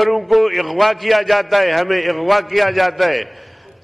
मेंबरों को अगवा किया जाता है, हमें अगवा किया जाता है।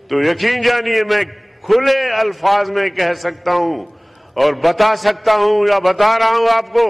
तो यकीन जानिए, मैं खुले अल्फाज में कह सकता हूँ और बता सकता हूँ या बता रहा हूँ आपको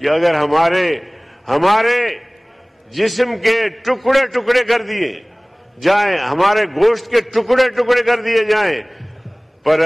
कि अगर हमारे हमारे जिस्म के टुकड़े टुकड़े कर दिए जाएँ, हमारे गोश्त के टुकड़े टुकड़े कर दिए जाएँ, पर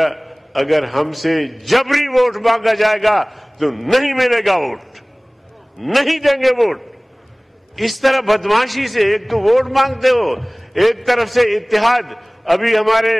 अगर हमसे जबरी वोट मांगा जाएगा तो नहीं मिलेगा वोट, नहीं देंगे वोट। इस तरह बदमाशी से एक तो वोट मांगते हो, एक तरफ़ से इतिहाद अभी हमारे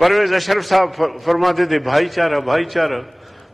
परवेज अशरफ साहब फरमाते थे, भाईचारा भाईचारा,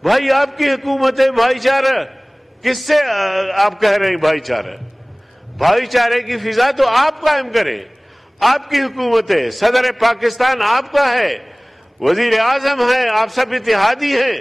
भाई आपकी हुकूमत है, भाईचारा। किससे आप कह रहे हैं भाईचारा? भाईचारे की फिजा तो आप कायम करें। आपकी हुकूमत है, सदर पाकिस्तान आपका है। वज़ीर आज़म है, आप सब इतिहादी हैं।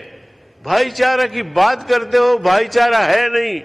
भाईचारा की बात करते हो, भाईचारा है नहीं।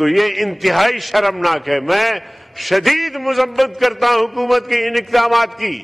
तो ये इंतहाई शर्मनाक है। मैं शदीद मजम्मत करता हूँ हुकूमत के इन इकदाम की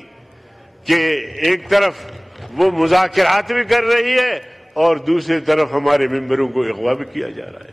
कि एक तरफ़ वो मुजाकरात भी कर रही है और दूसरी तरफ़ हमारे मेम्बरों को अगवा भी किया जा रहा है।